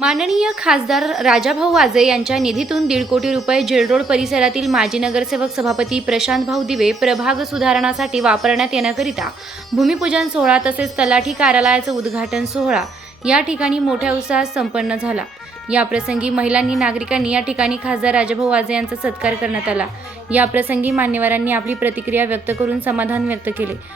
माननीय खासदार राजाभाऊ वाजे यांच्या निधीतून दीड कोटी रुपये जेलरोड परिसरातील माजी नगरसेवक सभापती प्रशांत भाऊ दिवे प्रभाग सुधारणासाठी वापरण्यात येण्याकरिता भूमिपूजन सोहळा तसेच तलाठी कार्यालयाचं उद्घाटन सोहळा या ठिकाणी मोठ्या उत्साहात संपन्न झाला. या प्रसंगी महिलांनी नागरिकांनी या ठिकाणी खासदार राजाभाऊ वाजे यांचा सत्कार करण्यात आला. या प्रसंगी मान्यवरांनी आपली प्रतिक्रिया व्यक्त करून समाधान व्यक्त केले.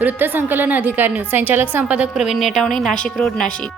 वृत्तसंकलन अधिकार न्यूज. संचालक संपादक प्रवीण नेटावणे. नाशिक रोड नाशिक.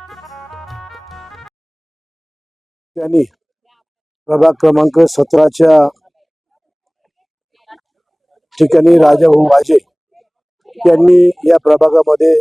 त्यांनी प्रभाग क्रमांक सतराच्या ठिकाणी राजाभाऊ वाजे यांनी या प्रभागामध्ये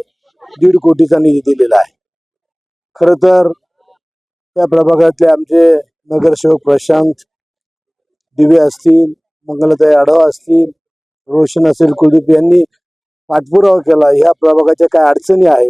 दीड कोटीचा निधी दिलेला आहे. खर तर या प्रभागातले आमचे नगरसेवक प्रशांत दिवे असतील मंगलताई आढावा असतील रोशन असेल कुलदीप यांनी पाठपुरावा केला. ह्या प्रभागाच्या काय अडचणी आहे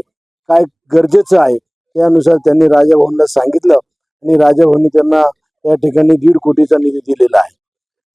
काय गरजेचं आहे त्यानुसार त्यांनी राजाभाऊंना सांगितलं. आणि राजाभाऊंनी त्यांना या ठिकाणी दीड कोटीचा निधी दिलेला आहे.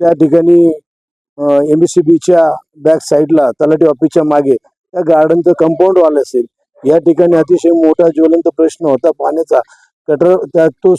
त्या ठिकाणी एम एस सी बीच्या बॅक साईडला तलाठी ऑफिसच्या मागे त्या गार्डनचं कंपाऊंड वाल असेल या ठिकाणी अतिशय मोठा ज्वलंत प्रश्न होता पाण्याचा. कटर त्या तो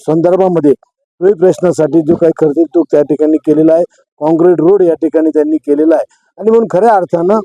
संदर्भामध्ये तोही प्रश्नासाठी जो काही खर्च तो त्या ठिकाणी केलेला आहे. कॉन्क्रीट रोड या ठिकाणी त्यांनी केलेला आहे. आणि म्हणून खऱ्या अर्थानं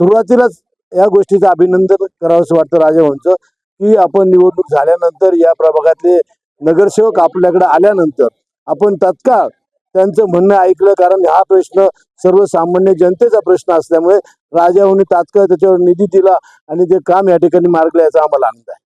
सुरुवातीलाच या गोष्टीचं अभिनंदन करावंसं वाटतं राजाभाऊंचं की आपण निवडणूक झाल्यानंतर या प्रभागातले नगरसेवक आपल्याकडे आल्यानंतर आपण तत्काळ त्यांचं म्हणणं ऐकलं. कारण हा प्रश्न सर्वसामान्य जनतेचा प्रश्न असल्यामुळे राजाभाऊंनी तात्काळ त्याच्यावर निधी दिला आणि ते काम या ठिकाणी मार्गला याचा आम्हाला आनंद आहे.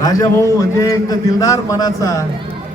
राजाभाऊ म्हणजे एक दिलदार मनाचा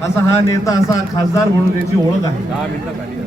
असा हा नेता असा खासदार म्हणून याची ओळख आहे.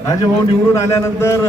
राजाभाऊ निवडून आल्यानंतर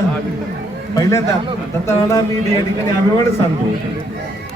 पहिल्यांदा दत्ताना मी या ठिकाणी अभिमान सांगतो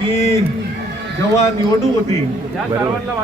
की जेव्हा निवडणूक होती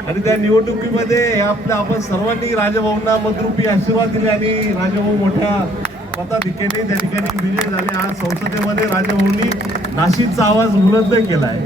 आणि त्या निवडणुकीमध्ये आपल्या आपण सर्वांनी राजाभाऊंना मदरूपी आशीर्वाद दिले आणि राजाभाऊ मोठ्या मताधिक्याने त्या ठिकाणी विजय झाले. आज संसदेमध्ये राजाभाऊंनी नाशिकचा आवाज बुलंद केलाय.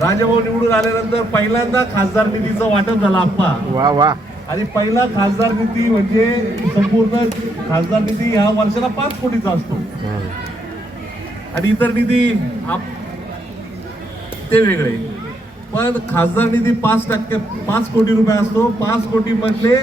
राजाभाऊ निवडून आल्यानंतर पहिल्यांदा खासदार निधीचं वाटप झालं आप्पा. वा वा. आणि पहिला खासदार निधी म्हणजे संपूर्ण खासदार निधी ह्या वर्षाला पाच कोटीचा असतो. आणि इतर निधी आप- ते वेगळे. पण खासदार निधी पाच टक्के पाच कोटी रुपये असतो पाच कोटी मधले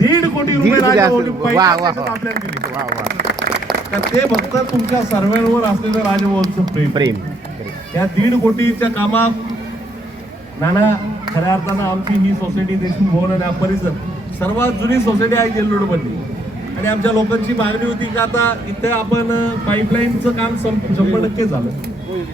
दीड कोटी रुपये. आपल्याला तर ते फक्त तुमच्या सर्वांवर असलेलं राजभवनचं प्रेम. प्रेम. या दीड कोटीच्या कामात नाना खऱ्या अर्थानं आमची ही सोसायटी देशमुख भवन आणि हा परिसर सर्वात जुनी सोसायटी आहे जेल रोडमधली आणि आमच्या लोकांची मागणी होती की आता इथे आपण पाईपलाईनचं काम शंभर टक्के झालं.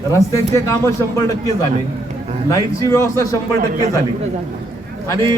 रस्त्यांचे काम शंभर टक्के झाले. लाईटची व्यवस्था शंभर टक्के झाली. आणि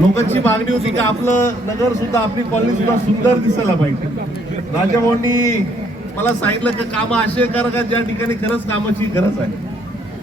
लोकांची मागणी होती की आपलं नगर सुद्धा आपली कॉलनी सुद्धा सुंदर दिसायला पाहिजे. राजाभाऊंनी मला सांगितलं की कामं असे करा का ज्या ठिकाणी खरंच कामाची गरज आहे.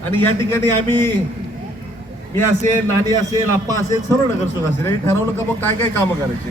आणि या ठिकाणी आम्ही मी असेल नानी असेल आप्पा असेल सर्व नगरसेवक असेल. आणि ठरवलं का मग काय काय कामं करायचे?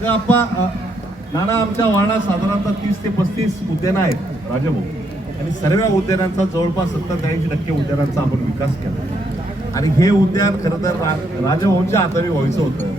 तर आप्पा नाना आमच्या वाडा साधारणतः तीस ते पस्तीस उद्यानं आहेत. राजाभाऊ आणि सर्व उद्यानांचा जवळपास सत्तर ऐंशी टक्के उद्यानांचा आपण विकास केला. आणि हे उद्यान खरं तर रा- राजाभाऊंच्या हाताने व्हायचं होतं.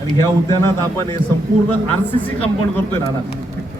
आणि ह्या उद्यानात आपण हे संपूर्ण आरसीसी कंपाऊंड करतोय नाना.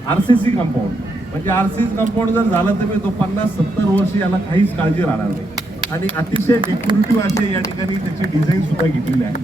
आरसीसी कंपाऊंड म्हणजे आरसीसी कंपाऊंड जर झालं तर मी तो पन्नास सत्तर वर्ष याला काहीच काळजी राहणार नाही. आणि अतिशय डेकोरेटिव्ह असे या ठिकाणी त्याची डिझाईन सुद्धा घेतलेली आहे.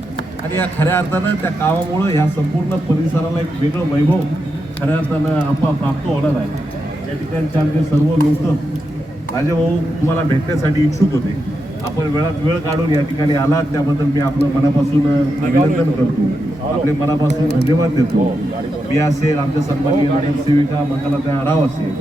आणि या खऱ्या अर्थानं त्या कामामुळं ह्या संपूर्ण परिसराला एक वेगळं वैभव खऱ्या अर्थानं आपण प्राप्त होणार आहे. या ठिकाणचे आमचे सर्व लोक राजेभाऊ तुम्हाला भेटण्यासाठी इच्छुक होते. आपण वेळात वेळ काढून या ठिकाणी आलात त्याबद्दल मी आपलं मनापासून अभिनंदन करतो. आपले मनापासून धन्यवाद देतो. मी असेल आमच्या सन्माननीय नगरसेविका मंगलाताई आढाव असेल.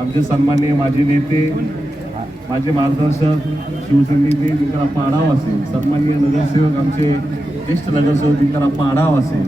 आमचे सन्माननीय माजी नेते माझे मार्गदर्शक शिवसैनिक दिनकरप्पा आढाव असेल. सन्मान्य नगरसेवक आमचे ज्येष्ठ नगरसेवक दिनकरप्पा आढाव असेल.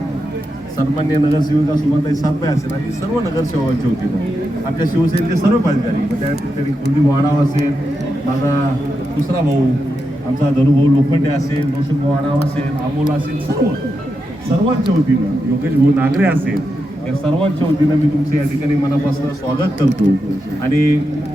सन्मान्य नगरसेविका सुभाताई सातबाई असेल आणि सर्व नगरसेवकांचे होते. आमच्या शिवसेनेचे सर्व पदाधिकारी. मग त्या ठिकाणी कुलदीप वाडाव असेल माझा दुसरा भाऊ आमचा धनुभाऊ लोखंडे असेल रोशन वाडाव असेल अमोल असेल सर्व सर्वांच्या वतीनं योगेश भाऊ नागरे असेल या सर्वांच्या वतीनं मी तुमचे या ठिकाणी मनापासून स्वागत करतो. आणि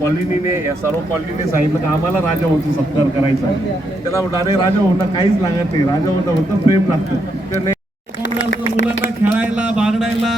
कॉलनीने या सर्व कॉलनीने सांगितलं की आम्हाला राजाभाऊचा सत्कार करायचा आहे. त्याला म्हटलं अरे राजाभाऊंना काहीच लागत नाही. राजाभाऊंना फक्त प्रेम लागतं. तर मुलांना मुलांना खेळायला बागडायला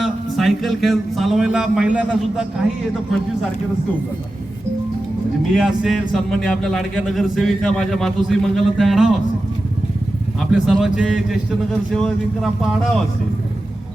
सायकल खेळ चालवायला महिलांना सुद्धा काही येतं पंचवीस सारखे रस्ते होतात म्हणजे मी असेल सन्मान्य आपल्या लाडक्या नगरसेविका माझ्या मातोश्री मंगलता आढावा असेल. आपले सर्वांचे ज्येष्ठ नगरसेवक विक्रमप्पा आढावा असेल.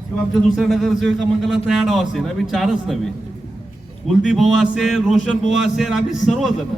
किंवा आमच्या दुसऱ्या नगरसेविका मंगलता आढावा असेल. आम्ही चारच नव्हे. कुलदीप भाऊ असेल रोशन भाऊ असेल आम्ही सर्वजण.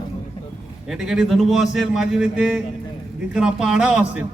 या ठिकाणी धनुभाऊ असेल माझे नेते विक्रमप्पा आढावा असेल.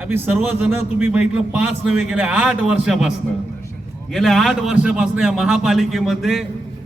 आम्ही सर्वजण तुम्ही बघितलं पाच नव्हे गेल्या आठ वर्षापासून. गेल्या आठ वर्षापासून या महापालिकेमध्ये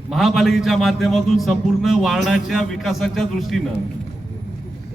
महापालिकेच्या माध्यमातून संपूर्ण वार्डाच्या विकासाच्या दृष्टीनं.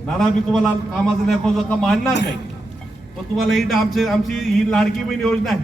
नाना मी तुम्हाला कामाचं दाखवतो का मानणार नाही. पण तुम्हाला ही आमचे आमची ही लाडकी बहीण योजना आहे.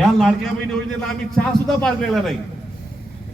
या लाडक्या बहीण योजनेला आम्ही चहा सुद्धा पाजलेला नाही.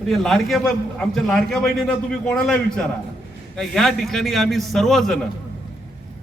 पण या लाडक्या ब- आमच्या लाडक्या बहिणींना तुम्ही कोणाला विचारा? का या ठिकाणी आम्ही सर्वजण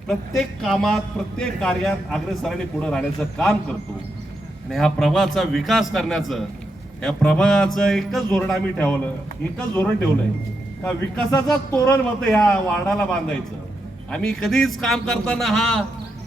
प्रत्येक कामात प्रत्येक कार्यात अग्रेसराने पुढे राहण्याचं काम करतो. आणि ह्या प्रभाचा विकास करण्याचं या प्रभागाचं एकच धोरण आम्ही ठेवलं एकच धोरण ठेवलंय. का विकासाचा तोरण मत या वार्डाला बांधायचं. आम्ही कधीच काम करताना हा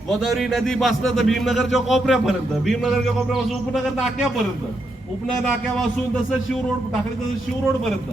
गोदावरी नदी पासलं तर भीमनगरच्या कोपऱ्यापर्यंत भीमनगरच्या कोपऱ्यापासून उपनगर नाक्यापर्यंत उपनगर नाक्यापासून तसं शिव रोड टाकली तसं शिव रोड पर्यंत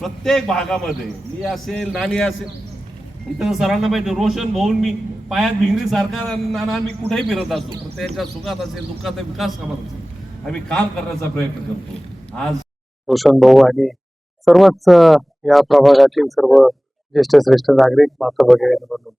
प्रत्येक भागामध्ये मी असेल नानी असेल इथं सरांना माहिती रोशन भाऊन मी पायात भिंगरी सारखा आम्ही कुठेही फिरत असतो. पण त्यांच्या सुखात असेल दुःखात विकास कामात असेल आम्ही काम करण्याचा प्रयत्न करतो. आज रोशन भाऊ आणि सर्वच या प्रभागातील सर्व ज्येष्ठ श्रेष्ठ नागरिक माता भगिनी म्हणून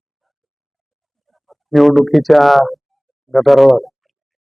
निवडणुकीच्या गदारोळात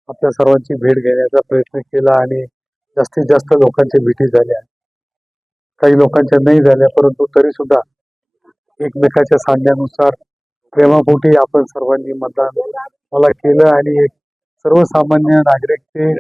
आपल्या सर्वांची भेट घेण्याचा प्रयत्न केला आणि जास्तीत जास्त लोकांच्या भेटी झाल्या. काही लोकांच्या नाही झाल्या परंतु तरी सुद्धा एकमेकाच्या सांगण्यानुसार प्रेमापोटी आपण सर्वांनी मतदान मला केलं आणि एक सर्वसामान्य नागरिक ते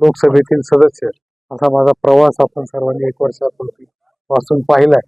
लोकसभेतील सदस्य असा माझा प्रवास आपण सर्वांनी एक वर्षापूर्वी वाचून पाहिलाय.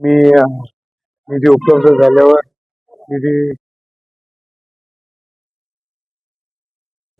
मी निधी उपलब्ध झाल्यावर निधी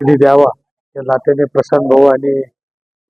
निधी द्यावा या नात्याने प्रशांत भाऊ आणि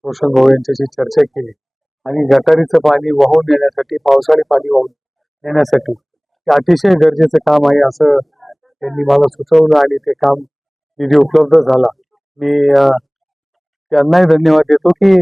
रोशन भाऊ यांच्याशी चर्चा केली. आणि गटारीचं पाणी वाहून नेण्यासाठी पावसाळी पाणी वाहून नेण्यासाठी हे अतिशय गरजेचं काम आहे असं त्यांनी मला सुचवलं आणि ते काम निधी उपलब्ध झाला. मी त्यांनाही धन्यवाद देतो की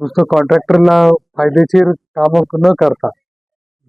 नुसतं कॉन्ट्रॅक्टरला फायदेशीर कामं न करता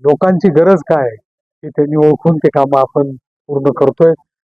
लोकांची गरज काय आहे त्यांनी ओळखून ते कामं आपण पूर्ण करतोय.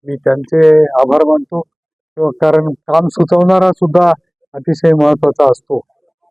मी त्यांचे आभार मानतो. किंवा कारण काम सुचवणारा सुद्धा अतिशय महत्त्वाचा असतो.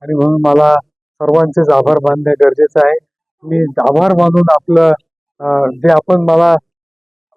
आणि म्हणून मला सर्वांचेच आभार मानणे गरजेचं आहे. मी आभार मानून आपलं जे आपण मला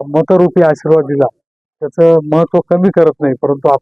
मतरूपी आशीर्वाद दिला त्याचं महत्त्व कमी करत नाही परंतु आप